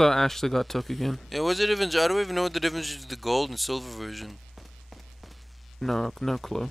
Also, Ashley got took again. Yeah, what's the difference? I don't even know what the difference is the gold and silver version. No, no clue.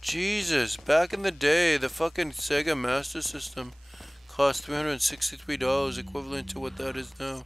Jesus, back in the day, the fucking Sega Master System cost $363, equivalent to what that is now.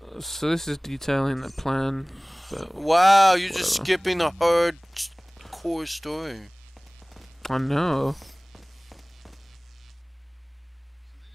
Uh, So this is detailing the plan. Wow, you're just skipping the hard core story. I know.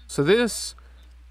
So this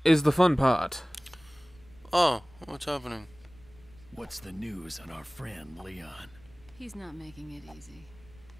is the fun part. Oh, what's happening? What's the news on our friend Leon? He's not making it easy.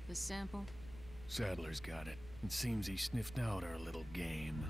The sample? Saddler's got it. It seems he sniffed out our little game.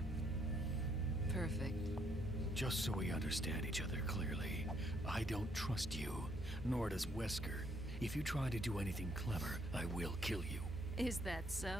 Perfect. Just so we understand each other clearly, I don't trust you, nor does Wesker. If you try to do anything clever, I will kill you. Is that so?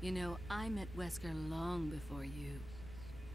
You know, I met Wesker long before you.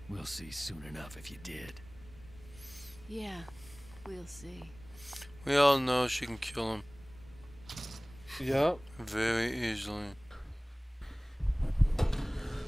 We'll see soon enough if you did. Yeah, we'll see. We all know she can kill him Yep. very easily.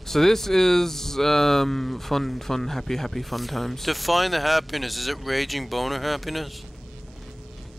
So this is um fun, fun, happy, happy, fun times. Define the happiness. Is it raging boner happiness?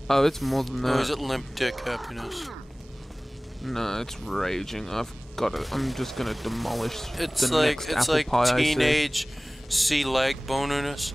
Oh, it's more than Or is that. it limp dick happiness? No, it's raging. I've got it. I'm just gonna demolish It's the like next it's apple like pie I see. teenage sea leg bonerness.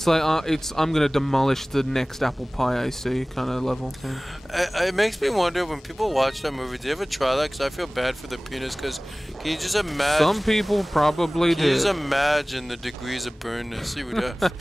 It's like uh, it's. I'm gonna demolish the next apple pie I see kind of level thing. I, it makes me wonder when people watch that movie. Do you ever try that? Because I feel bad for the penis. Because can you just imagine? Some people probably can you just imagine the degrees of burnness you would have?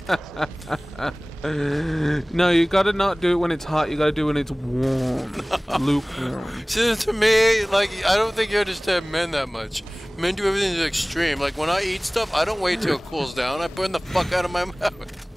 no, you gotta not do it when it's hot. You gotta do it when it's warm, lukewarm. See, to me, like I don't think you understand men that much. Men do everything to the extreme. Like when I eat stuff, I don't wait till it cools down. I burn the fuck out of my mouth.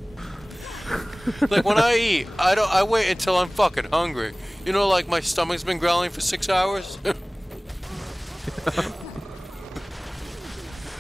Like when I eat, I don't. I wait until I'm fucking hungry. You know, like my stomach's been growling for six hours.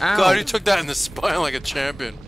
God, he took that in the spine like a champion.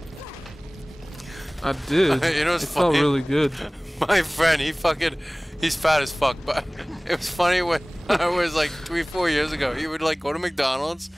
I did. You know, it's it felt really good. My friend, he fucking, he's fat as fuck. But it was funny when I was like three, four years ago. He would like go to McDonald's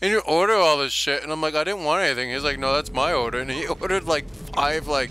and you order all this shit, and I'm like, I didn't want anything. He's like, No, that's my order, and he ordered like five like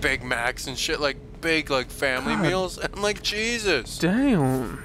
Big Macs and shit, like big like family God. meals. And I'm like, Jesus. Damn.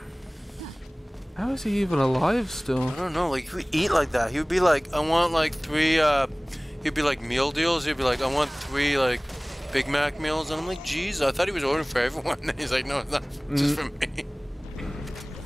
How is he even alive still? I don't know. Like he would eat like that. He would be like, I want like three. uh He'd be like meal deals. He'd be like, I want three like Big Mac meals, and I'm like, Jesus. I thought he was ordering for everyone. And he's like, No, it's not just for me.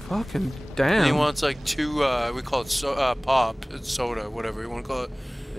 Fucking And damn. he wants like two, uh, we call it so, uh, pop, it's soda, whatever you want to call it.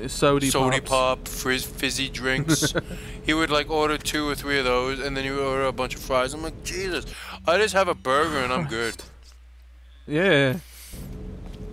Sody Sody pop, frizz, fizzy drinks. he would like order two or three of those, and then he would order a bunch of fries. I'm like, Jesus, I just have a burger and I'm good. Yeah.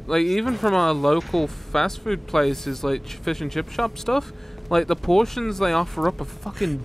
Like even from our local fast food places, like fish and chip shop stuff, like the portions they offer up are fucking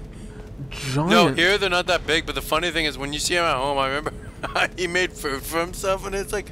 giant. No, here they're not that big, but the funny thing is when you see him at home, I remember he made food for himself, and it's like,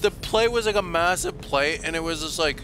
the plate was like a massive plate, and it was just like,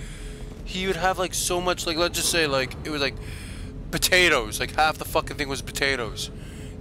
he would have like so much, like let's just say like, it was like potatoes, like half the fucking thing was potatoes.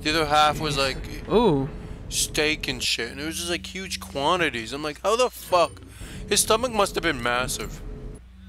The other half was like Ooh. steak and shit, and it was just like huge quantities. I'm like, how the fuck? His stomach must have been massive.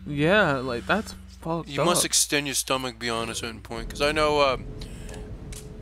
Yeah, like that's fucked You up. must extend your stomach beyond a certain point, because I know um,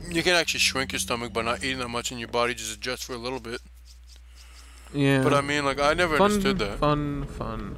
you can actually shrink your stomach by not eating that much, and your body just adjusts for a little bit. yeah. But I mean, like, I never fun, understood that. Fun, fun.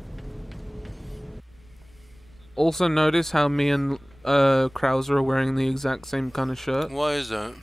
Also, notice how me and uh, Krauser are wearing the exact same kind of shirt. Why is that?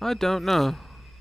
I don't know.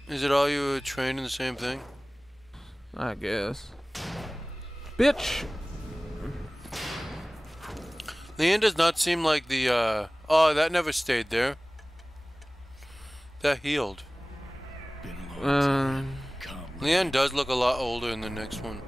Is it all you were trained in the same thing? I guess. Bitch. Leon does not seem like the, uh, oh, that never stayed there. That healed. Been a long time. Um, Leon does look a lot older in the next one.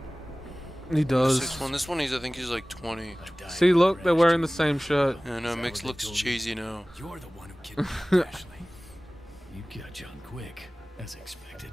He The does. sixth one. This one, he's, I think he's like 20. See, look, they're wearing the same shirt. I know, Mix looks cheesy now. You're the one who kidnapped Ashley. You got John quick, as expected.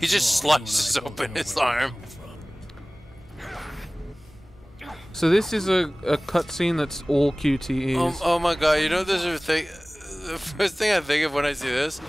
He just all, slices open his arm. So this is a, a cutscene that's all QTEs. Oh, oh my god, you know this is a thing the first thing I think of when I see this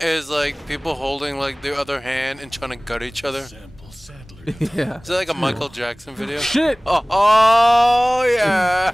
is like people holding like their other hand and trying to gut each other. Is yeah. that like a Oh. Oh, Michael Jackson video? Shit! Oh, oh yeah.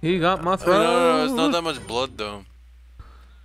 He got my oh, No, throat. no, no, it's not that much blood though.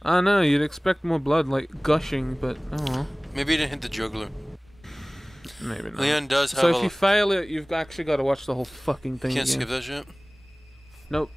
I know, you'd expect more blood, like gushing, but oh well. Maybe he didn't hit the jugular. Maybe not. Leon does have so if you fail it, you've actually got to watch the whole fucking thing can't again. skip that shit. Nope.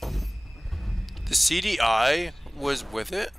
The CDI was with it.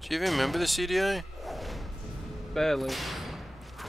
Do you even remember the CDI? Barely.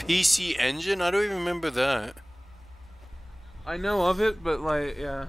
PC Engine? I don't even remember that. I know of it, but like, yeah.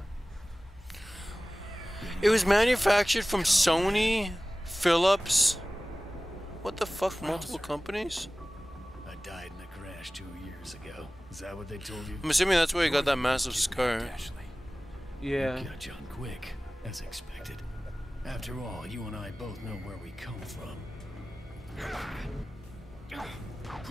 It was manufactured from Sony, Philips. What the fuck? Multiple companies? I died in a crash two years ago. Is that what they told you? I'm assuming that's where you got that massive scar. Ashley, Yeah. got John quick, as expected. After all, you and I both know where we come from.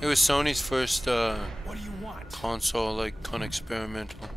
It was Sony's first uh, What do you want? console, like, con experimental.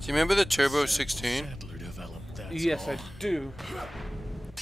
Do you remember the Turbo 16? Settler developed, that's Yes, all. I do.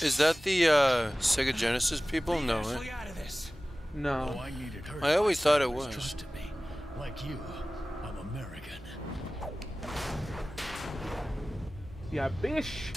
Is that the uh, Sega Genesis people? No, eh? out. Oh, No. I. I always thought it was. Me. Like you, I'm American. Yeah, bish.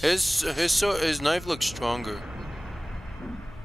His his so his knife looks stronger.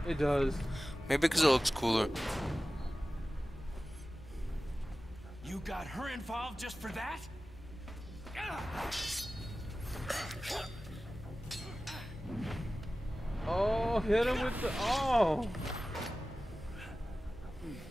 It does. Maybe because it looks cooler. You got her involved just for that? Oh, hit him with the oh.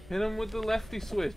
Hit him with the lefty switch.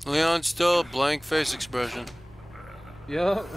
Leon still blank face expression. Yup.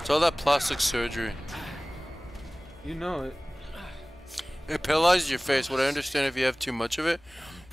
It's all that plastic surgery. You know it. It paralyzes your face. What I understand if you have too much of it,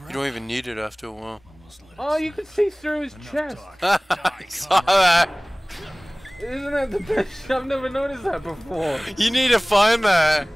you don't even need it after a while. Almost let it Oh, you can see through his chest. talk. I saw that. Isn't that the best? I've never noticed that before. You need to find that.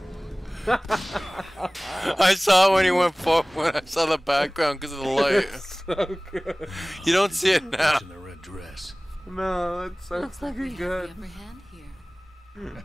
I saw it when he went forward when I saw the background because of the light. so good. You don't see it now. in the red dress. No, it's so Looks like we fucking have good. the upper hand here.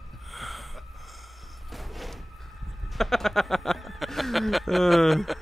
Uh,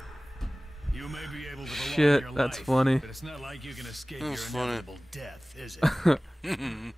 You may be able to Shit, your that's life, funny. But it's not like you can escape That's your funny. death, is it?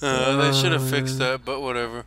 Uh, they should have fixed that, but whatever.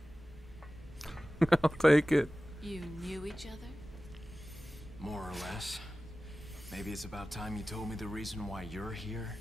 I'll take it. You knew each other? More or less. Maybe it's about time you told me the reason why you're here.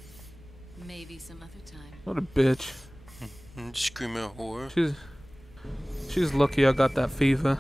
Maybe some other time. What a bitch. Scream at whore. She's she's lucky I got that fever.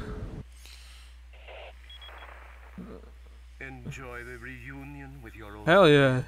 Enjoy the reunion with your old Hell yeah.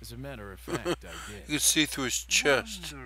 As a matter of fact, I did. You did. could see through his chest.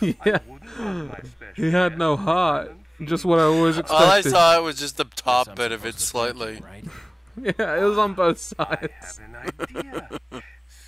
Yeah. I wouldn't want my special He had no heart. Just what I always expected. All I expected. saw was just the top I'm bit of it supposed to thank you, slightly. right? Yeah, it was on both sides. have an idea.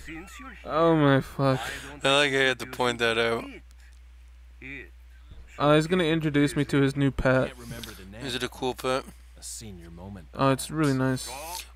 Since you're here, Oh my fuck. why I like you how you had to point that out. it? It Oh, he's gonna introduce me to his new pet. Can't remember the name. Is it a cool pet? a senior moment? Oh, it's really nice.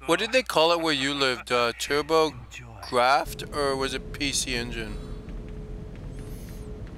What did they call it where you lived? Uh, Turbo. Graft or was it PC Engine?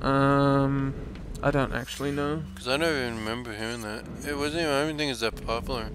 Um, I don't actually know. Because I don't even remember hearing that. It wasn't even, I don't think it's that popular.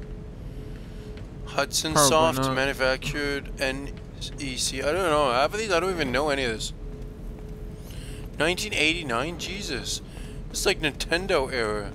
Hudson Probably Soft not. manufactured NEC. I don't know. Half of these, I don't even know any of this. 1989? Jesus. It's like Nintendo era.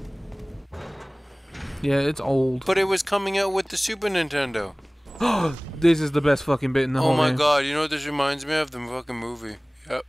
Yeah, it's old. But it was coming out with the Super Nintendo. this is the best fucking bit in the Oh whole Oh my game. god, you know what this reminds me of? The fucking movie. Yep.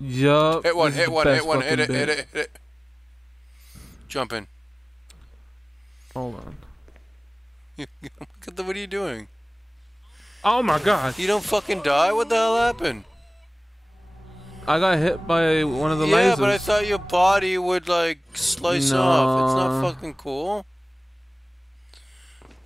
Yup. Hit one, hit one, hit one, hit it, hit it, hit it. Jump in. Hold on. Look at the, what are you doing? Oh my god. You don't fucking die? What the hell happened? I got hit by one of the yeah, lasers. but I thought your body would like slice off. It's not fucking cool.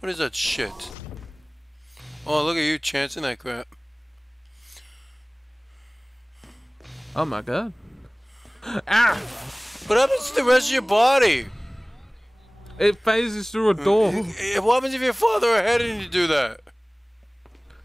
What is that shit? Oh, look at you chancing that crap. Oh my god. Ah! What happens to the rest of your body? It phases through a door. What happens if you fall through a head and you do that?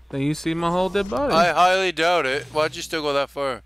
then you see my whole dead body. I highly doubt it. Why'd you still go that far?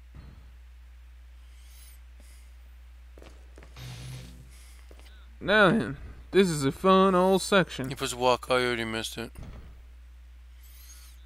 Now then. This is a fun old section. He section. puts walk coyote missed it.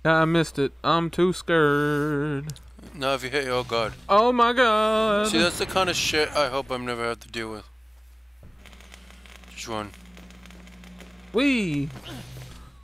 I missed it. I'm too scared. Now if you hit oh god. Oh my god. See that's the kind of shit I hope I'm never have to deal with. Just run. Wee.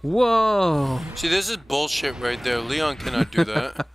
Whoa. See this is bullshit right there. Leon cannot do that.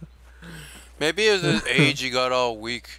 Maybe at his age he got all weak.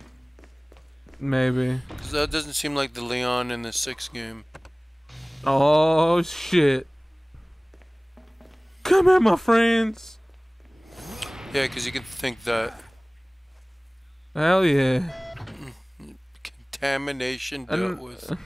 Maybe. that doesn't seem like the Leon in the sixth game. Oh shit. Come here, my friends. Yeah, because you can think that. Hell yeah. Contamination dealt And- with.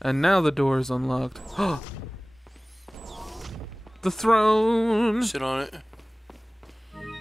And now the door is unlocked. the throne. Sit on it.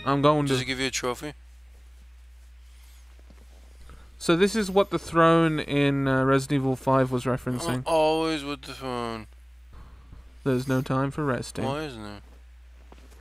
I'm going Does to. it give you a trophy? So this is what the throne in uh, Resident Evil 5 was I'm referencing. always with the phone. There's no time for resting. Why isn't there?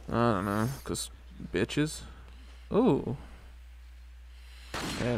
I don't know, cause bitches. Ooh.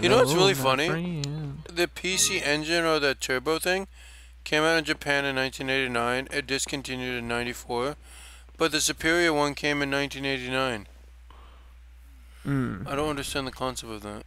You know what's really funny? friend. The PC engine or that turbo thing came out in Japan in 1989. It discontinued in 94. But the superior one came in 1989. Mm. I don't understand the concept of that.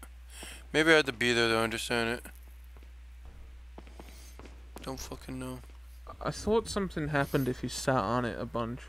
Maybe I had to be there to understand it. Don't fucking know. I thought something happened if you sat on it a bunch.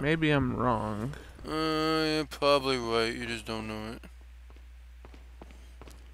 Maybe I'm wrong. Uh, you're probably right. You just don't know it.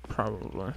Probably.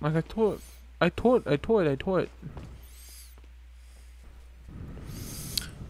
Like I taught, I taught, I taught, I taught.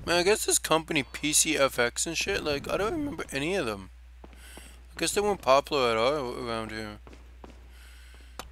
Man, I guess this company PCFX and shit. Like, I don't remember any of them. I guess they weren't popular at all around here.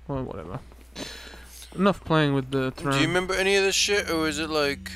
Well, whatever. Enough playing with the throne. Do you remember any of this shit, or is it like?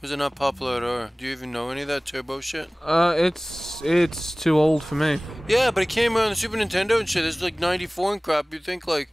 Was it not popular at all? Do you even know any of that turbo shit? Uh, it's it's too old for me. Yeah, but it came out on the Super Nintendo and shit. It's like '94 and crap. You'd think like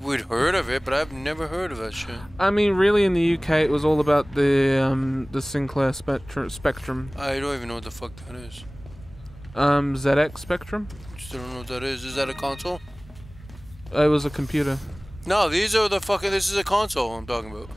we'd heard of it, but I've never heard of that shit. I mean, really, in the UK, it was all about the um the Sinclair Spectrum Spectrum, I don't even know what the fuck that is. um ZX Spectrum. Just don't know what that is. Is that a console? It was a computer. No, these are the fucking. This is a console I'm talking about.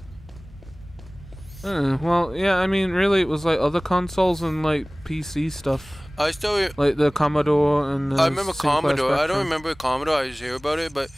Uh, well, yeah, I mean, really, it was like other consoles and like PC stuff, I still. like the Commodore and. The I remember Sinclair Commodore. I don't remember Commodore. I just hear about it, but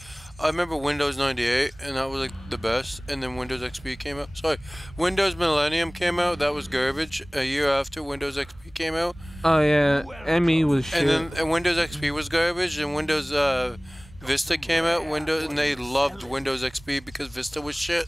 I remember Windows 98, and that was like the best. And then Windows XP came out. Sorry, Windows Millennium came out. That was garbage. A year after Windows XP came out, Oh yeah, ME was shit. and then and Windows XP was garbage. And Windows uh, Vista came out. Windows and they loved Windows XP because Vista was shit.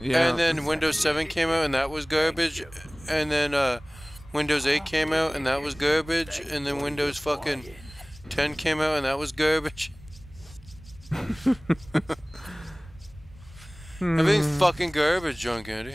yeah. And then Windows 7 came out, and that was garbage. And then uh, Windows 8 came out, and that was garbage. And then Windows fucking 10 came out, and that was garbage. Everything's fucking garbage, John Candy.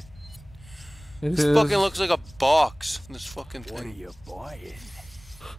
It This is- fucking looks like a box. This fucking thing. What are you buying?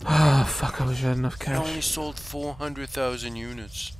Ah, fuck! I wish I had enough It only sold 400,000 units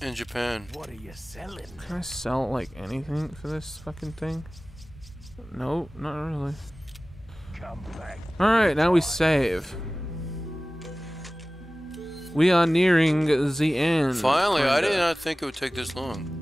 in Japan. What are you selling? Can I sell like anything for this fucking thing? No, not really. Come back. All right, now we save. We are nearing the end. Finally, I kinda. did not think it would take this long.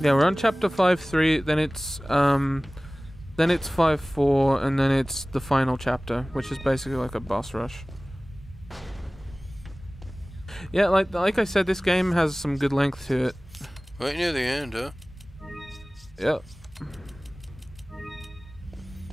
Yeah, we're on chapter five three. Then it's um, then it's five four, and then it's the final chapter, which is basically like a boss rush. Yeah, like like I said, this game has some good length to it. Right near the end, huh? Yep.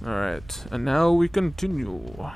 All right, and now we continue.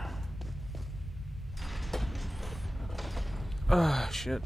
Ah, shit.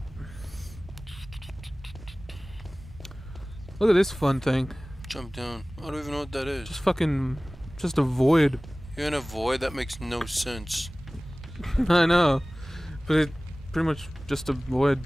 Look at this fun thing. Jump down. I don't even know what that is. Just fucking, just a void. You're in a void? That makes no sense. I know, but it pretty much just a void.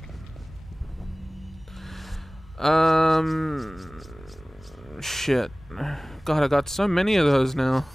Um, shit. God, I got so many of those now.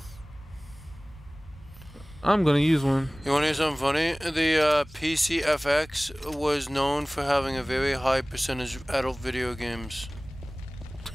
I'm gonna use one. You want to hear something funny? The uh, PCFX was known for having a very high percentage of adult video games.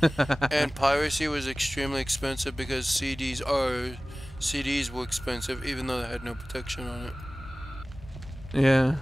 and piracy was extremely expensive because CDs are CDs were expensive even though they had no protection on it. Yeah.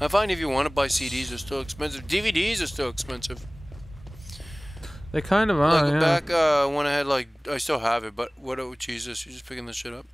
I find if you want to buy CDs, they're still expensive. DVDs are still expensive. They kind of are, like yeah. back uh, when I had like, I still have it, but what? Oh Jesus, you're just picking this shit up.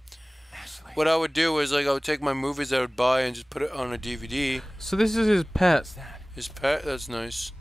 What I would do is like I would take my movies I would buy and just put it on a DVD. So this is his pet. His pet, that's nice.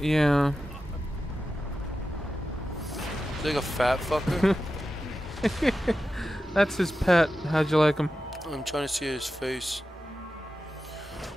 Yeah. Like a fat fucker. That's his pet. How'd you like him? I'm trying to see his face.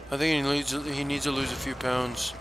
I think he needs he needs to lose a few pounds.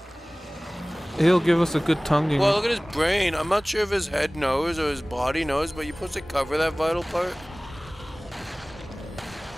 He'll give us a good tonguing. Well, look at his brain. I'm not sure if his head knows or his body knows, but you're supposed to cover that vital part.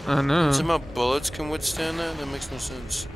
I know. Somehow bullets can withstand that. That makes no sense.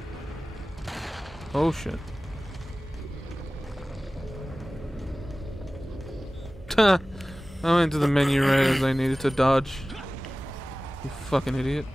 Oh shit. I went to the menu right as I needed to dodge. You fucking idiot.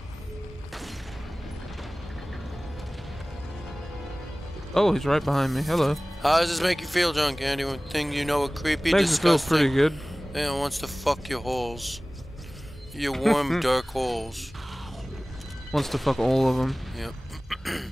Oh, he's right behind me. Hello. How does this make you feel, John Candy? One thing you know, a creepy, Makes me feel pretty good. and wants to fuck your holes, your warm, dark holes. Wants to fuck all of them. Yep.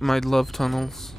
My love tunnels.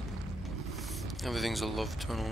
Everything's a love tunnel.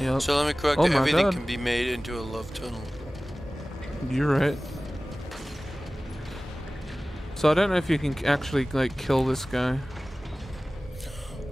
Yep. So let me correct Oh it. Everything God. can be made into a love tunnel. You're right. So I don't know if you can actually like kill this guy.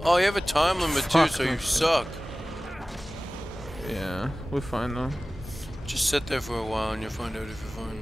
Oh, you have a time limit too, so you suck. Yeah, we're fine though. Just sit there for a while and you'll find out if you're fine.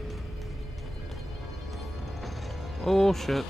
Oh shit.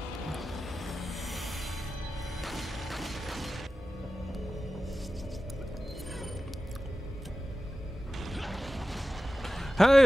Hey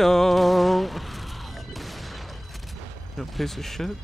You piece of shit.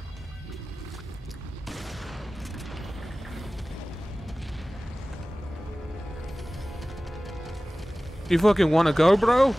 You fucking wanna go, bro?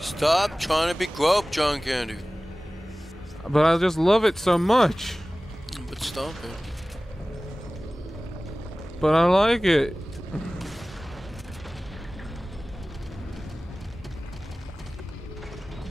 Stop trying to be grope, John Candy. But I just love it so much. But stop it. But I like it.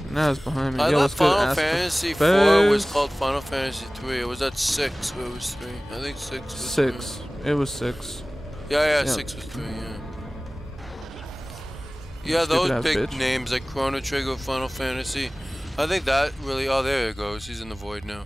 Now it's behind me. I Yo, thought Final Fantasy IV was called Final Fantasy 3. It was at 6, but it was 3. I think 6 was Six. It was six. Yeah, yeah, Yeah. 6 was 3, yeah. Yeah, those big bitch. names like Chrono Trigger, Final Fantasy. I think that really. Oh, there it goes. He's in the void now.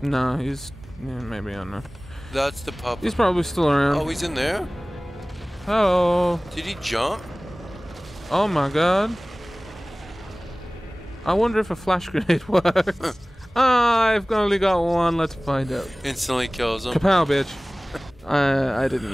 No, he's yeah, maybe I don't know. That's the pup. He's probably still around. Oh, he's in there? Oh, Did he jump? oh my god. I wonder if a flash grenade works. I've only got one. Let's find out. Instantly kills him. Kapow, bitch. I I didn't.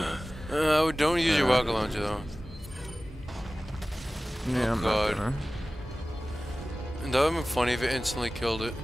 Uh, don't use your Uh, rocket launcher though. Yeah, I'm God. not gonna. That would have been funny if it instantly killed it.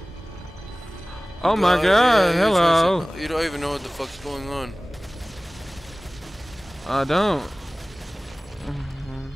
Oh my god, yeah, hello. You don't even know what the fuck's going on. I don't. Mhm.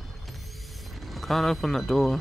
Can't open that door.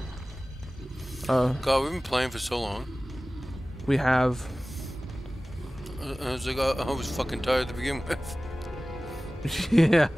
Oh, God, we've been playing for so long. we have. I, I was like, I, I was fucking tired to begin with. yeah.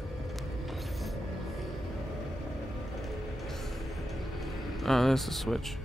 Oh, there's a switch.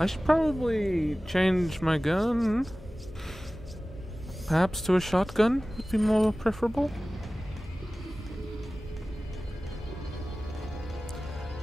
I should probably change my gun. Perhaps to a shotgun would be more preferable.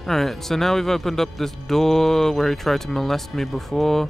Alright, so now we've opened up this door where he tried to molest me before.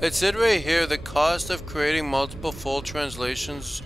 It said right here the cost of creating multiple full translations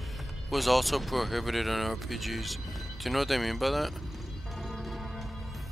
was also prohibited on RPGs. Do you know what they mean by that?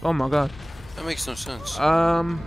Oh my god. That makes no sense. Um,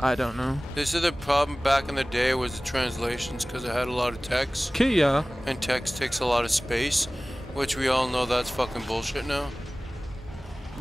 I don't know. They said the problem back in the day was the translations because it had a lot of text, Kia. and text takes a lot of space, which we all know that's fucking bullshit now.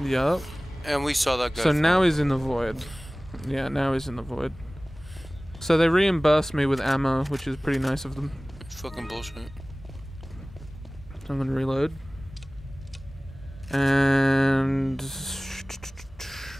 Yup. And we saw that guy. So fall. now he's in the void. Yeah, now he's in the void. So they reimbursed me with ammo, which is pretty nice of them. It's fucking bullshit. I'm gonna reload. And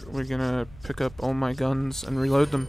we're gonna pick up all my guns and reload them.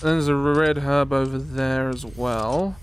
Then there's a red herb over there as well.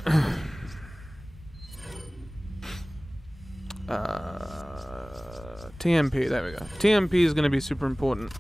uh, TMP. There we go. TMP is going to be super important.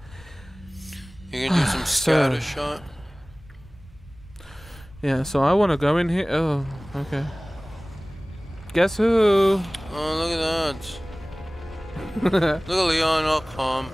You can do some So- scatter shot. Yeah. So I want to go in here. Oh, okay. Guess who? Oh, look at that. Look at Leon all calm.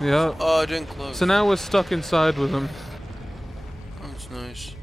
yep. Oh, I didn't close. So now we're stuck inside with him. That's nice.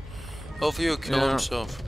Hopefully he'll kill Yeah. himself.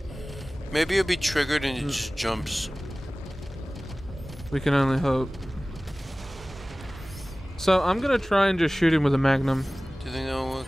Maybe he'll be triggered and he Mm. just jumps. We can only hope. So I'm gonna try and just shoot him with a magnum. Do you think that'll work?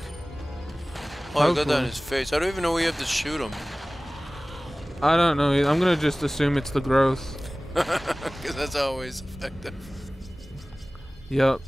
Oh, I got that Hopefully. in his face. I don't even know where you have to shoot him. I don't know. I'm gonna just assume it's the growth. Because that's always effective. Yep.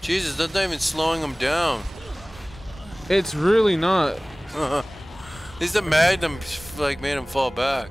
Jesus, that's not even slowing them down. It's really not. At least the magnum like made him fall back.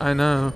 I know.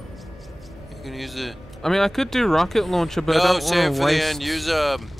You can use it. I mean, I could do rocket launcher, but I don't save it want for to waste. the end. Use um.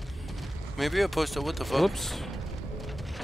Maybe a poster. What the fuck? Whoops.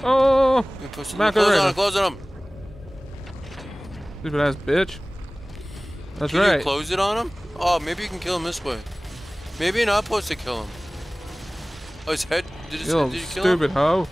Oh, post- Back close on him. Close on him. Stupid ass bitch. That's Can right. you close it on him? Oh, maybe you can kill him this way. Maybe you're not supposed to kill him. Oh, his head. Did, his, You did you kill him? stupid hoe.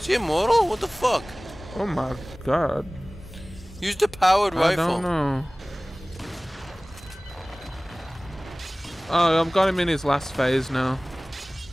Is he immortal? What the fuck? Oh my god. Use the powered I rifle. don't know. Oh, I've got him in his last phase now.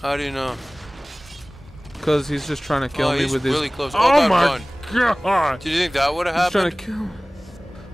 How do you know? Because he's just trying to kill oh, me with really his. close. Oh, Oh God, my run. God! Do you think that would have happened? He's trying to kill.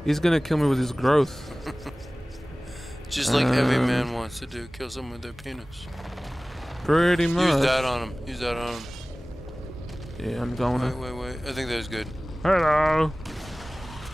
He's gonna kill me with his growth. Just like every Um, man wants to do, kill someone with their penis. Pretty much. Use that on him. Use that on him. Yeah, I'm going Wait, wait, wait. I think that's good. Hello.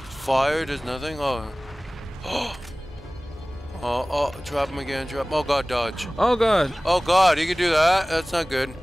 Fire does nothing? Oh. Oh, oh, drop him again. Drop. Oh, God, dodge. Oh god. Oh, God, he can do that? That's not good.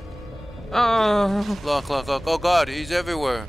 Oh. Lock, lock, lock. Oh, God, he's everywhere.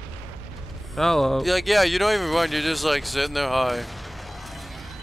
Hello. You're like, yeah, you don't even run. You're just like sitting there high.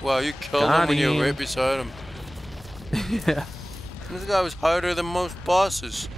Wow, you killed him when you were right beside him. yeah. This guy was harder than most bosses.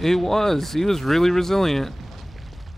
He was. He was really resilient.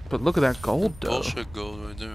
But look at that gold, though. Bullshit gold right there.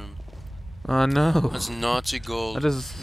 I know. That's Nazi I gold. just.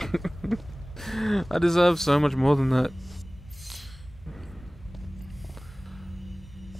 I deserve so much more than that.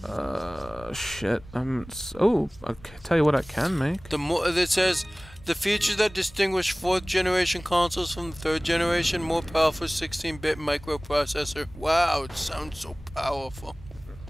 Uh, Oh, shit. I'm. Oh, I c- tell you what, I can make. The more it uh, says, the features that distinguish fourth generation consoles from the third generation, more powerful 16-bit microprocessor. Wow, it sounds so powerful.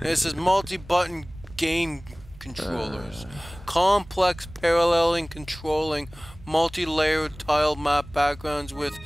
this is multi-button game controllers, uh. complex paralleling controlling, multi-layered tile map backgrounds with.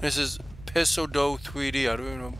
This is Pisodo 3D. I don't even know.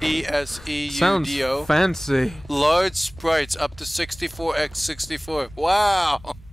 P S E U Sounds fancy. Large sprites up to 64x64. Wow!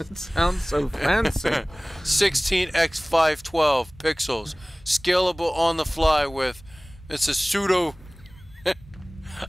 It sounds so fancy. 16x512 pixels. Scalable on the fly with. It's a pseudo. I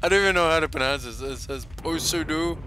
don't even know how to pronounce this. It says Posudo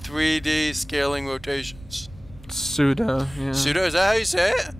3D scaling rotations. Pseudo. Yeah. Pseudo, is that how you say it?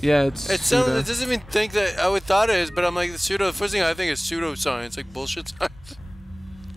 Yeah, it's. It sounds. It doesn't even think that I would thought it is, but I'm like the pseudo. The first thing I think is pseudoscience, like bullshit science.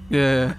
Yeah.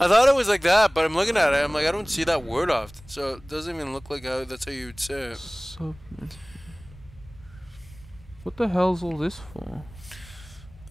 I thought it was like that, but I'm looking at it. I'm like, I don't see that word often, so it doesn't even look like how that's how you would say it. So. What the hell's all this for?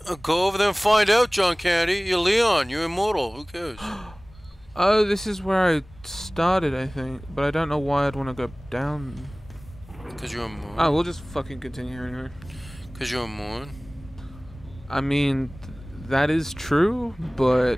Uh, go over there and find out, John Candy. You're Leon. You're immortal. Who cares? Oh, this is where I started, I think, but I don't know why I'd want to go down. Because you're a moon. Oh, we'll just fucking continue here anyway. Because you're a moon. I mean, th- that is true, but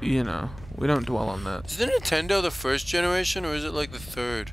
you know, we don't dwell on that. Is the Nintendo the first generation, or is it like the third?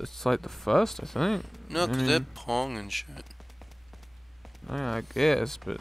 It's like the first, I think. No, I because they're Pong and shit. I guess, but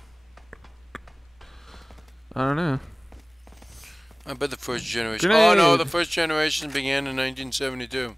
I don't know. I bet the first generation. Oh no, the first generation began in 1972.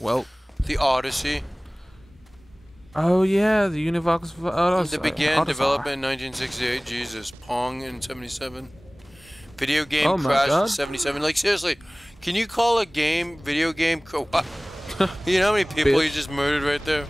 Well, The Odyssey. oh yeah, the Univox. v- Oh, They began development in 1968. Jesus, Pong in 77. Video game Oh my crashed in 77. Like seriously, can you call a game video game? What? you know how many people you just murdered right there?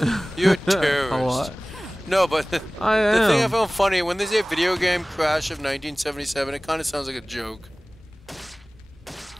You're a terrorist. A. No, but the, I the thing I found funny when they say video game crash of 1977, it kind of sounds like a joke.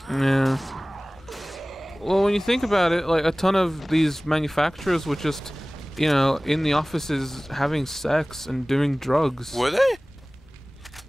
Yeah. Well, when you think about it, like a ton of these manufacturers were just, you know, in the offices having sex and doing drugs. Were they?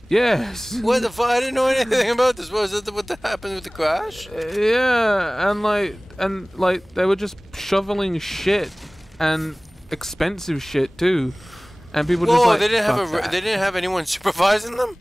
Yes. What the fuck? I didn't know anything about this. What was it? What happened with the crash? Uh, yeah, and like, and like, they were just shoveling shit and expensive shit too, and people just Whoa! like. they didn't have a. That." They didn't have anyone supervising them.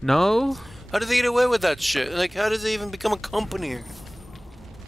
No, How did they get away with that shit? Like, how did they even become a company?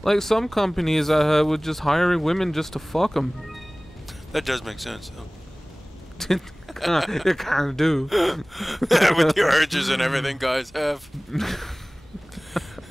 Like some companies I heard were just hiring women just to fuck them. That does make sense. though. they kind of do. with the urges and everything guys have.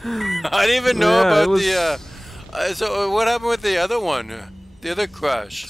I didn't even know Yeah, about was- the. Uh, uh, so uh, what happened with the other one? The other crash.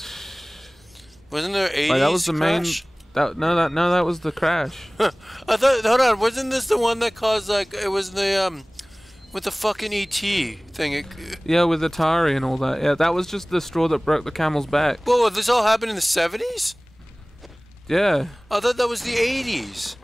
Wasn't there 80s Like, that was the main. That no, that no, that was the crash. I thought. Hold on. Wasn't this the one that caused like it was the um, with the fucking ET thing? It, Yeah, with Atari and all that. Yeah, that was just the straw that broke the camel's back. whoa! This all happened in the 70s. Yeah. I thought that was the 80s.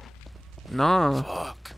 Nah. Fuck.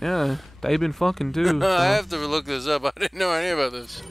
Yeah. they've been fucking too. I have to look this up. I didn't know any about this.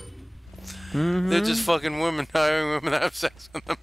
Mm -hmm. They're just fucking women hiring women to have sex with them.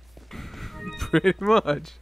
pretty much.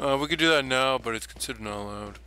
Uh, we could do that now, but it's considered not allowed.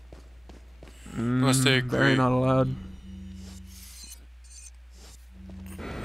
Unless they Mm, Very not allowed.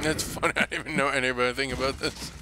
That's funny. I didn't even know anything about this.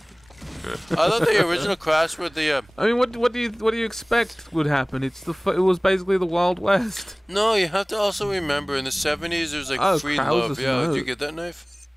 I thought the original crash with the. Uh, I mean, what what do you what do you expect would happen? It's the it was basically the Wild West. no, you have to also remember in the 70s there was like Oh, free Krauser's love. Yeah, did you get that knife?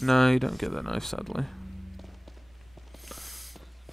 No, you don't get that knife, sadly.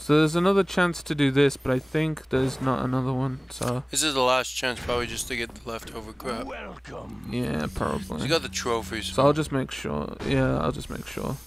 So there's another chance to do this, but I think there's not another one. So This is the last chance, probably, just to get the leftover crap. Welcome. yeah, probably. You got the trophies. So I'll just make sure. Yeah, I'll just make sure.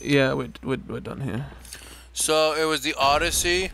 Yeah, we're we're, we're done here. So it was the Odyssey,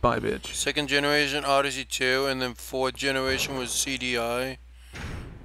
Bye, bitch. second generation Odyssey 2, and then fourth generation was CDI,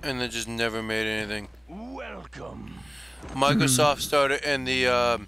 and they just never made anything. Welcome. Microsoft started in the um,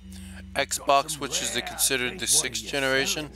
Xbox, which is the considered the sixth generation.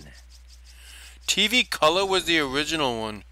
TV Color was the original one.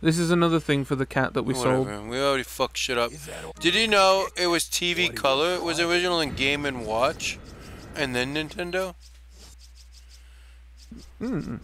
This is another thing for the cat that we sold. We already fucked shit up. Did you know it was TV Color? It was original in Game and Watch, and then Nintendo. Hmm.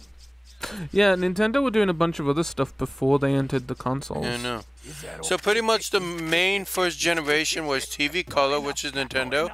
Yeah, Nintendo were doing a bunch of other stuff before they entered the consoles. Yeah, I know. So pretty much the main first generation was TV Color, which is Nintendo,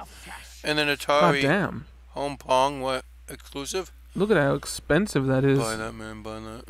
and then God Atari damn! Home Pong, what exclusive? Look at how expensive that is. Buy that, man. Buy that.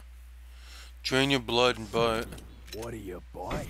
Drain your blood and buy it. What are you buying?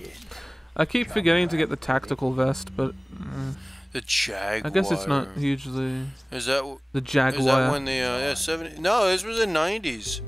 I keep forgetting to get the tactical vest, but mm, The Jaguar. I guess it's not hugely Is that w- the is that when the uh, yeah seventy? No, this was the nineties.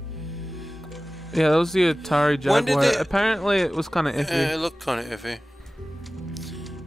yeah, that was the Atari When did Jaguar. they- Apparently, it was kind of iffy. it looked kind of iffy.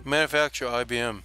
Manufacturer IBM.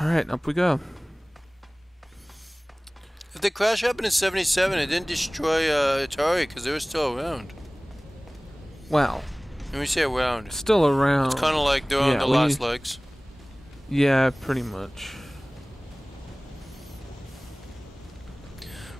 All right, up we go. If the crash happened in '77, it didn't destroy uh, Atari because they were still around. Wow, Let me say around. still around. It's kind of like they're on Yeah, the last you- legs. yeah, pretty much.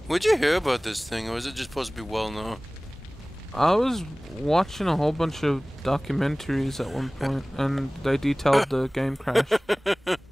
Where'd you hear about this thing, or was it just supposed to be well known? I was watching a whole bunch of documentaries at one point, and they detailed the game crash.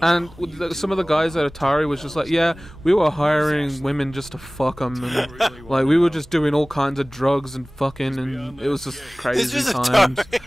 And with the, some of the guys at Atari was just like, yeah, we were hiring women just to fuck them, and like we were just doing all kinds of drugs and fucking, and it was just This crazy was times. Atari.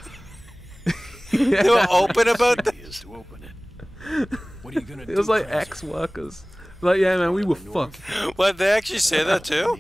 they were open about that. Is to open it. What are you gonna do? It was like ex-workers. Like, yeah, man, we were fucking. What they actually say that too?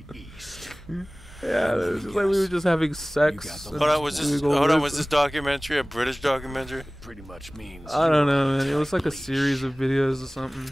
The east. Yeah, it was just like we were just having sex. Hold on, was this? we Hold on, was this documentary a British documentary? Pretty much means. I don't know, man. It was like a series of videos or something.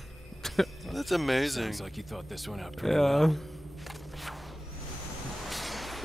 That's amazing. Sounds like you thought this one out pretty Yeah. well.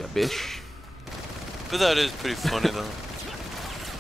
Yeah, bish. But that is pretty funny though.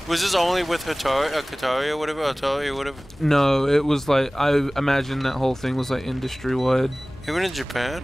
Was this only with Atari, uh, Katari or whatever, Atari or whatever? No, it was like I imagine that whole thing was like industry wide. Even in Japan?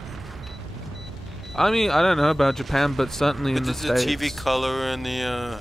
I mean, I don't know about Japan, but certainly in But the the, the states. TV color and the uh,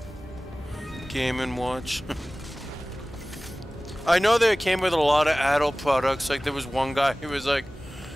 Game and Watch. I know that it came with a lot of adult products. Like there was one guy who was like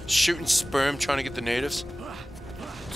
shooting sperm trying to get the natives.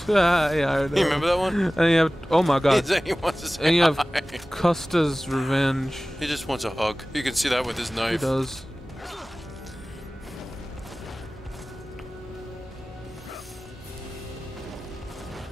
Ah, yeah, I know. You remember that one? And you have, oh my god. he wants to say And you have hi. Custer's revenge. He just wants a hug. You can see that with his He knife. does.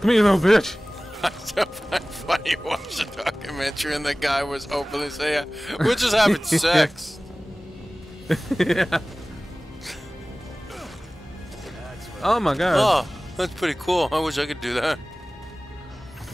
Come here, little bitch. I funny you watch the documentary and the guy was openly saying, "We're just having sex." yeah. Oh my god. Oh, that's pretty cool. I wish I could do that.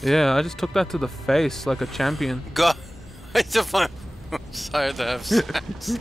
Yeah, I just took that to the face like a champion. God, I so find sorry to have sex.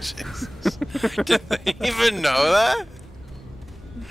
Jesus. Did they even know that?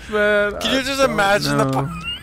Man, Can you I just imagine the know. po- You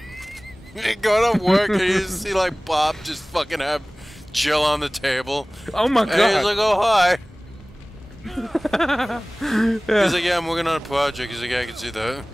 go to work and you just see like Bob just fucking have Jill on the table. Oh my And he's like, god. oh, hi. He's like, yeah, I'm working on a project. He's like, yeah, I can see that.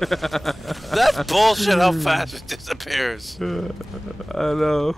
That's bullshit how fast it disappears. I know.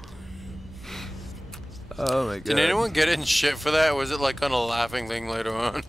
Oh my god. Did anyone get in shit for that? Or was it like on a laughing thing later on?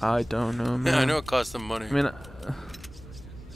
I don't know, man. I know it cost them money. I mean, uh,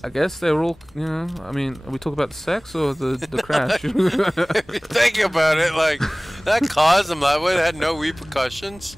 I guess they're all, you know. I mean, are we talk about the sex or the the crash? if you think about it, like, that caused them that way. It had no repercussions.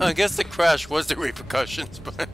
I guess the crash was the repercussions, but...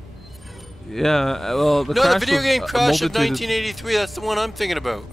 yeah. Well, the no, the video game Crash of 1983, that's the one I'm thinking about.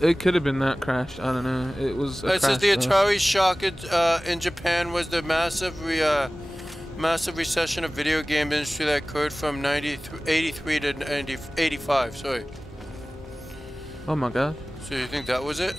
It could have been that crash. I don't know. It was. It says the though. Atari shock uh, in Japan was the massive re, uh, massive recession of video game industry that occurred from 93, 83 to 90, 85. Sorry. Oh my god. So you think that was it?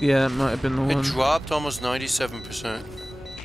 Yeah, it might have been the It one. It dropped almost 97%.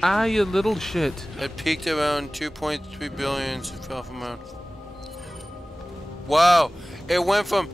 ah, you little shit. It peaked around 2.3 billion. So it fell from around. Wow! It went from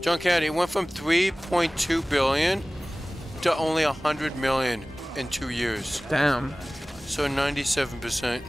John Kennedy. It went from 3.2 billion to only 100 million in two years. Damn. So 97%.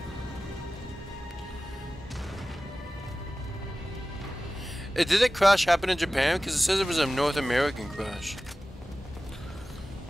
Uh, Did the crash happen in Japan? Because it says it was a North American crash.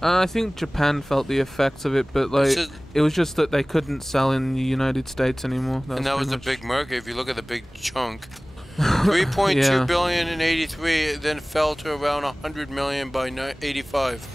Uh, I think Japan felt the effects of it, but like it was just that they couldn't sell in the United States anymore. and that was the big market. If you look at the big chunk, 3.2 Yeah. billion in 83, then fell to around 100 million by 85.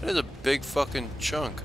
That is a big fucking chunk.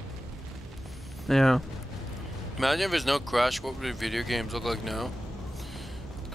Yeah. Imagine if there's no crash, what would the video games look like now?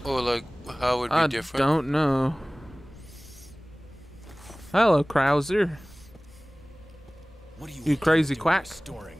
Or like, how would it be I different? I don't know. Hello, Krauser. What do you, You crazy quack. Restoring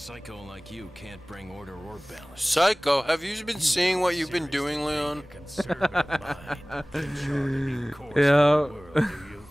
psycho like you can't bring order or balance. Psycho, have you been seeing what you've been doing, Leon? think a conservative mind can chart a new course for Yeah. world, you?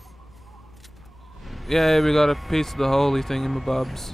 Yeah, we got a piece of the holy thing in my bubs.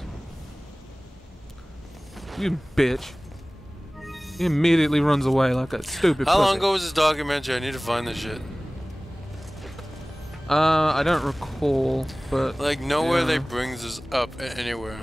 You bitch. He immediately runs away like a stupid How long ago was this documentary? I need to find this shit. Uh, I don't recall, but Like, nowhere they Yeah. brings this up anywhere.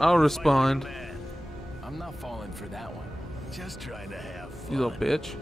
I'll respond. fight like a man. I'm not falling for that one. Just trying to have fun. you little bitch.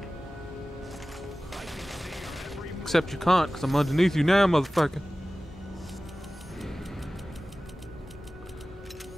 I can see your every move. Except you can't, because I'm underneath you now, motherfucker.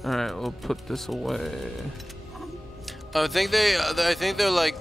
Alright, we'll put this away. I think they, uh, I think they're like,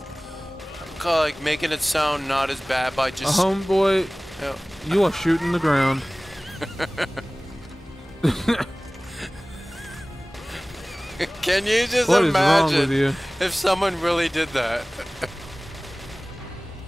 like making it sound not as bad by just. A just. homeboy, Yeah. you are shooting the ground. Can you just What is wrong imagine with you? if someone really did that?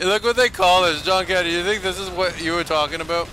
Look what they call this, John Kennedy. You think this is what you were talking about?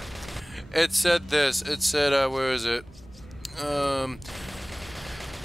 It said this. It said, uh, where is it? Um,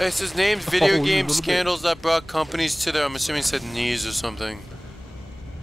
it says names video Oh, game little bit. scandals that brought companies to their. I'm assuming it said knees or something.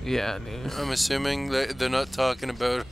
Yeah, dude. I'm assuming they're not talking about.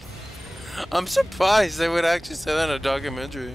I'm surprised they would actually say that in a documentary.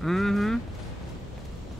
Mm-hmm.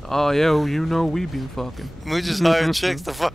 Oh, yeah, well, you know we been fucking. We just hired chicks to fuck.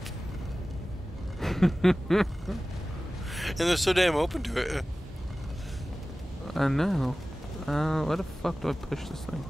and they're so damn open to it. I know. Uh, where the fuck do I push this thing?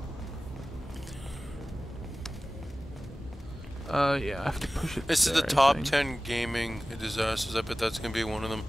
Uh, yeah, I have to push it. This is the top 10 gaming disasters. I bet that's gonna be one of them.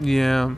Yeah.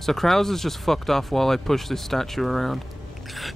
So Krauser's just fucked off while I push this statue around.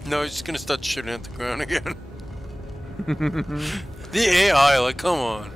No, he's just gonna start shooting at the ground again. the AI, like, come on.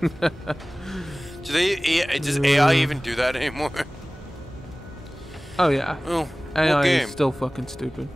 Do they? Does AI even do that anymore? Oh yeah. Oh, AI is still fucking stupid.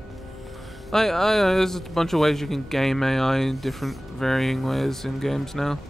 I, I, uh, there's a bunch of ways you can game AI in different varying ways in games now.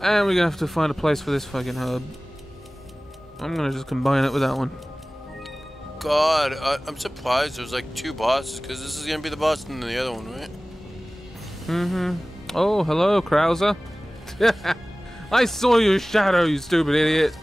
And we're gonna have to find a place for this fucking hub. I'm gonna just combine it with that one. God, I, I'm surprised there's like two bosses because this is gonna be the boss and the other one, right? Mm-hmm. Oh, hello, Krauser. I saw your shadow, you stupid idiot.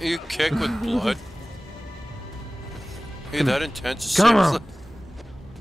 You kick with blood. Hey, that intense. Come on.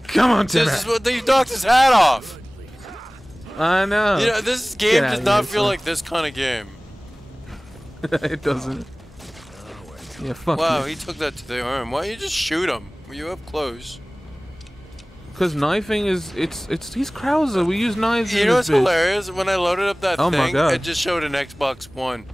Come on, Timmy. This is what they knocked his hat off. I know. You know, this game does not feel like this kind of game. it doesn't. Yeah, fuck Wow, you. he took that to the arm. Why don't you just shoot him? Were you up close? Because knifing is it's it's he's Krauser. We use knives. You know what's bitch. hilarious? When I loaded up that Oh my thing, God. it just showed an Xbox One.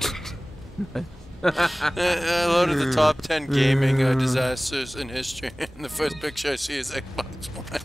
I I loaded the top 10 gaming uh, disasters in history, and the first picture I see is Xbox One.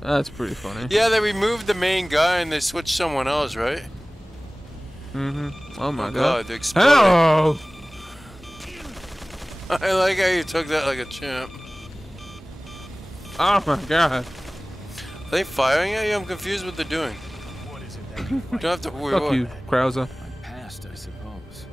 That's pretty funny. Yeah, they removed the main guy and they switched someone else, right? Mm-hmm. Oh my oh god. god, they exploded. Hello. I like how you took that like a champ. Oh my god. Are they firing at you? I'm confused what they're doing. What is it that you You don't have to worry Fuck about you, Krauser. Past, I suppose.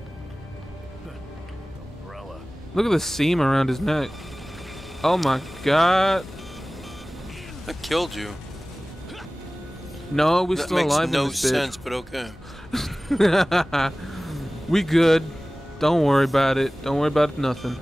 umbrella? Look at the seam around his neck. Oh my god. I killed you. No, we're that still makes alive no in this bitch. sense, but okay. we good. Don't worry about it. Don't worry about nothing.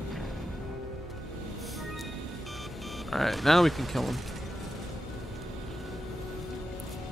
Alright, now we can kill him.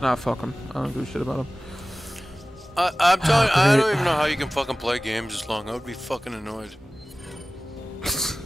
Nah, fuck him. I don't give a shit about him. I, I'm telling you, I don't even know how you can fucking play games this long. I would be fucking annoyed.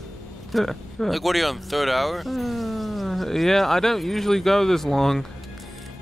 Like, what are you on, third hour? Uh, yeah, I don't usually go this long.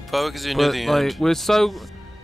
Probably because you're near But, the like, end. we're so...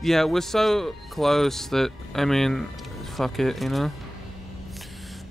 Yeah, we're so close that, I mean, fuck it, you know?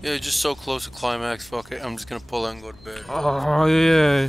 Yeah, just so close to climax. Fuck it. I'm just gonna pull out and go to bed. Oh, yeah.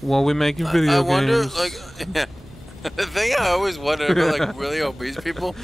While we're making I, video I wonder, games. like, the thing I always wonder about, like, really obese people,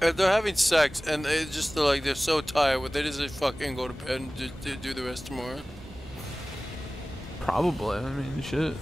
if they're having sex and they just they're like they're so tired, would they just like, fucking go to bed and just do, do the rest tomorrow? Probably. I mean, shit.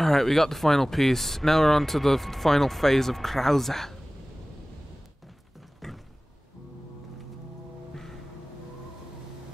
Alright, we got the final piece. Now we're on to the final phase of Krauser.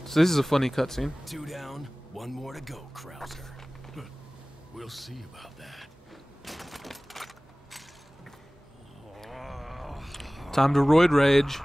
So this is a funny cutscene. Two down, one more to go, Krauser. We'll see about that. Time to roid rage.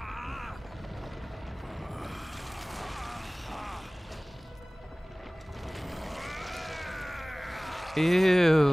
Ew.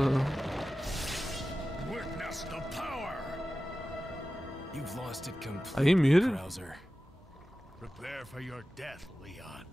Are you muted? Krauser. Prepare for your death, Leon.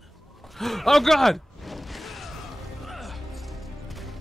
Oh god!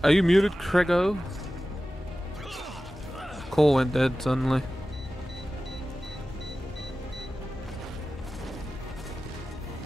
Are you muted, Crego? Cole went dead suddenly.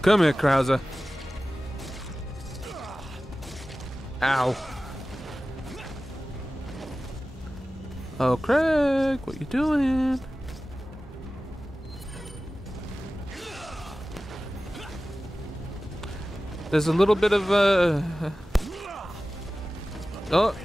Come here, Krauser. Ow. Oh, Craig, what you doing? There's a little bit of uh Oh.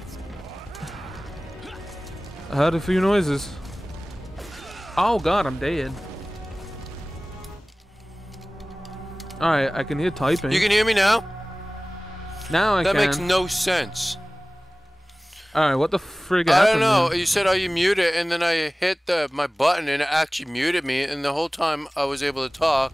I heard a few noises. Oh god, I'm dead. Alright, I can hear typing. You can hear me now? now I That can. That makes no sense. Alright, what the frig I don't know. then? You said, "Are you muted?" And then I hit the my button, and it actually muted me. And the whole time I was able to talk,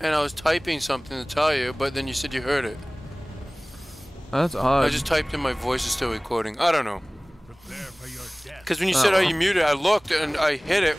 and I was typing something to tell you, but then you said you heard it. That's odd. I just typed in my voice is still recording. I don't know. Prepare for your death. Because when you said, "Are Oh. you muted?" I looked and I hit it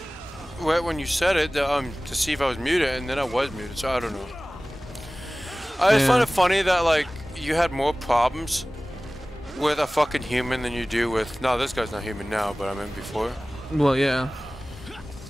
right when you said it um, to see if I was muted, and then I was muted. So I don't know. I just find it funny that like you had more problems with a fucking human than you do with. No, this guy's not human now, but I meant before. Well, yeah.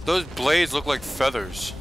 Those blades look like feathers.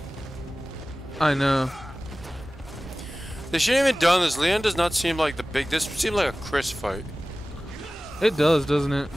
I know. They shouldn't even done this. Leon does not seem like the big. This seemed like a Chris fight. It does, doesn't it?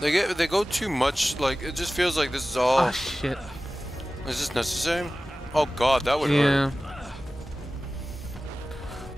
They get they go too much. Like it just feels like this is all. Ah, shit. Is this necessary? Oh god, that would Yeah. hurt.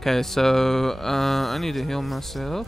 Okay, so uh, I need to heal myself.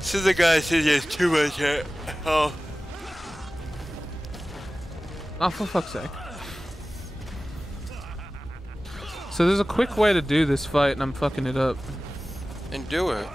So the guy says he has too much. hurt. Oh. For fuck's sake. So there's a quick way to do this fight, and I'm fucking it up. And do it.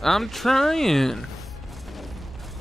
I'm trying.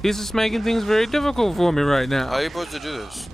He's just making things very difficult for me right now. How are you supposed to do this?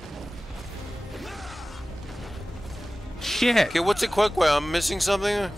Shit. Okay, what's a quick way? I'm missing something.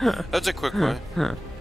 That's a quick way.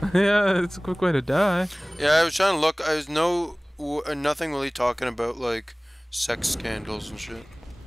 yeah, it's a quick way to die. Yeah, I was trying to look. I was no, w- uh, nothing really talking about like sex scandals and shit.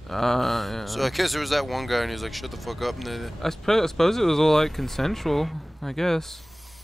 Uh, yeah. So I guess there was that one guy, and he was like, "Shut the fuck up." And then, I, suppose, I suppose it was all like consensual. I guess.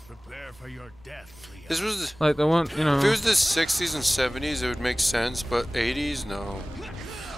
Prepare for your death, Leon. this was Like the one, you know. if it was the '60s and '70s, it would make sense, but '80s, no.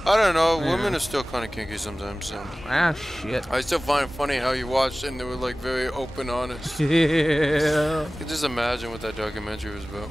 I don't know. Yeah. Women are still kind of kinky sometimes. So ah, shit. I still find it funny how you watched and they were like very open, honest. Yeah. You can just imagine what that documentary was about.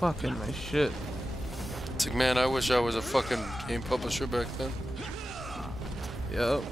Fucking my shit. It's like, man, I wish I was a fucking game publisher back then. Yep.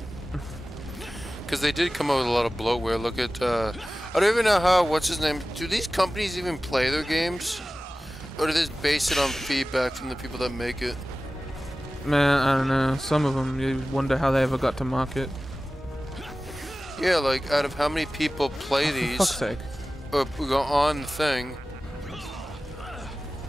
Because they did come out with a lot of bloatware. Look at, uh, I don't even know how, what's his name? Do these companies even play their games? Or do they just base it on feedback from the people that make it? Man, I don't know. Some of them, you wonder how they ever got to market. Yeah, like, out of how many people play For fuck's these, sake. or go on the thing,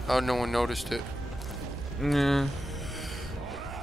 how no one noticed it? Yeah.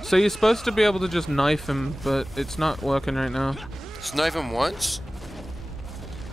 So you're supposed to be able to just knife him, but it's not working right now. Just knife him once?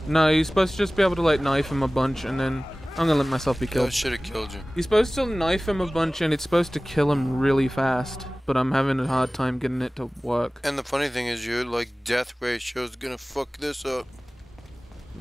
No, you're supposed to just be able to like knife him a bunch and then I'm gonna let myself be killed. should have killed you. You're supposed to knife him a bunch and it's supposed to kill him really fast, but I'm having a hard time getting it to work. And the funny thing is, your like death ratio is gonna fuck this up.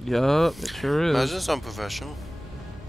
Yup, it sure is. Imagine it's unprofessional.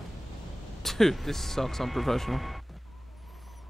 Dude, this sucks unprofessional.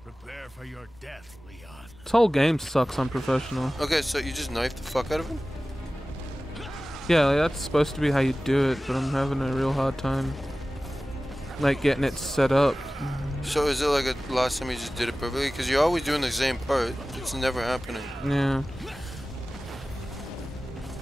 Prepare for your death, Leon. This whole game sucks unprofessional. Okay, so you just knifed the fuck out of him? Yeah, like, that's supposed to be how you do it, but I'm having a real hard time. Like getting it set up. So is it like a last time you just did it perfectly? Because you're always doing the same part. It's never happening. Yeah.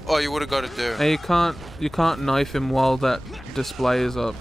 Oh, you would have got it there. And you can't you can't knife him while that display is up,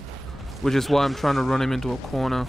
which is why I'm trying to run him into a corner.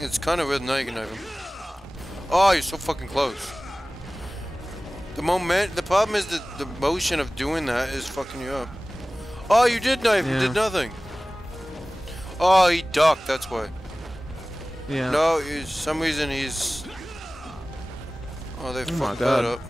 It's kind of weird now you can knife him. Oh, you're so fucking close. The moment, the problem is that the motion of doing that is fucking you up. Oh, you did knife him, Yeah. did nothing. Oh, he ducked, that's why. Yeah. No, he's, some reason he's. Oh, they Oh fucked that up.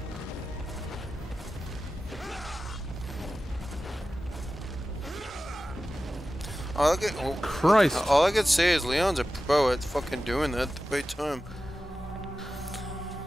All I, can, oh, Christ. all I can say is Leon's a pro at fucking doing that at the right time.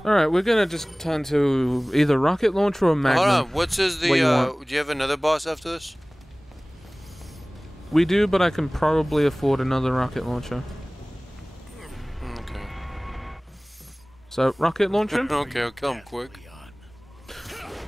All right, we're gonna just turn to either rocket launcher or magnum. Hold on, what's his the? What uh, do you have another boss after this? We do, but I can probably afford another rocket launcher. Okay. So rocket launcher? Okay, I'll him quick.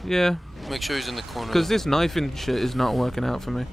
Yeah, Make sure he's in the corner. because this knifing shit is not working out for me.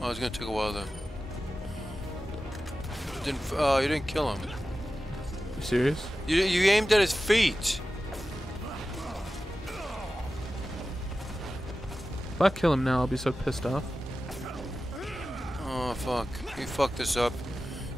Oh, it's gonna take a while though. Didn't. Oh, you didn't kill him. You serious? You you aimed at his feet. If I kill him now, I'll be so pissed off. Oh fuck! You fucked this up.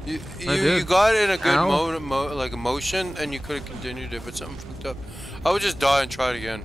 You you, you got in a good mode, mo- like emotion, and you could have continued it, but something fucked up. I would just die and try it again.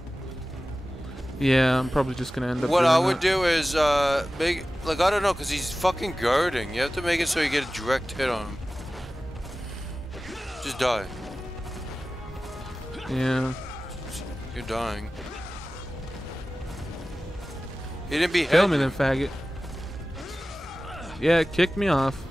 Yeah, I'm probably just gonna end up. What I would that. do is uh make like I don't know, cause he's fucking guarding. You have to make it so you get a direct hit on him. Just die. Yeah. You're dying. He didn't be Kill me then, faggot. Yeah, kick me off.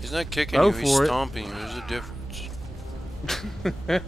He's not kicking Go you, he's for it. stomping you. There's a difference.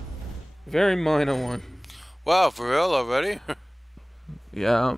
Very minor one. Wow, for real already? Yeah.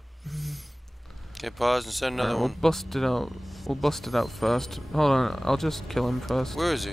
okay, pause and send another Alright, we'll one. bust it out. We'll bust it out first. Hold on, I'll just kill him first. Where is he?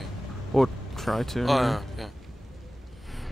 Or try to. Oh, yeah. yeah,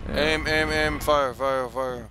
yeah. Yeah. Aim, aim, aim, fire, fire, fire.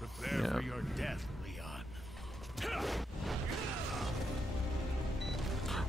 Prepare Yeah. for your death, Leon.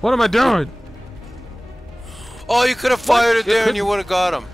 What am I doing? Oh, you could have fired it there and you would have got him.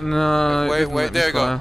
No. it Wait, wait, there you go.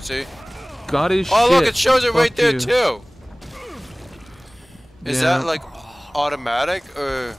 See? Got his Oh, shit. look, it shows it right there, you. too. Is Yeah. that like automatic or.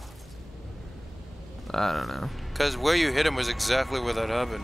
I don't know. Because where you hit him was exactly where that happened.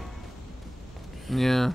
Yeah.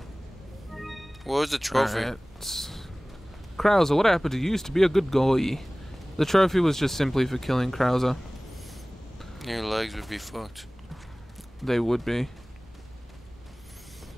What was the trophy? Alright. Krauser, what happened to you used to be a good guy? The trophy was just simply for killing Krauser. Your legs would be fucked. They would be.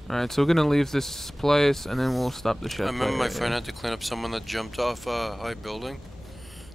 Alright, so we're gonna leave this place and then we'll stop the show. I remember my friend had to clean up someone that jumped off a high building.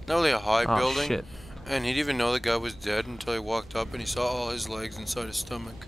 Not really a high Oh building. shit. And he didn't even know the guy was dead until he walked up and he saw all his legs inside his stomach.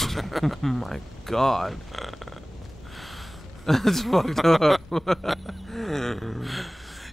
oh my god. That's fucked up.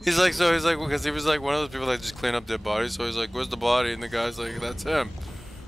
He's like, so he's like, because he was like one of those people that just clean up their bodies. So he's like, where's the body? And the guy's like, that's him.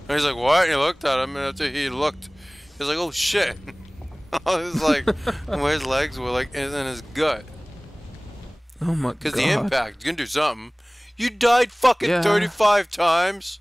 And he's like, what? And he looked at him, and after he looked, he's like, oh shit. I was like, where his legs were like in, in his gut. oh my god. Because the impact, you can do something. You died fucking Yeah. 35 times.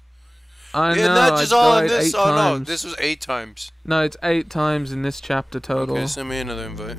I know. and I just oh, all in this. Oh no, this was eight times. No, it's eight times in this chapter total. Okay, send me another invite.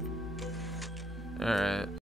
Alright.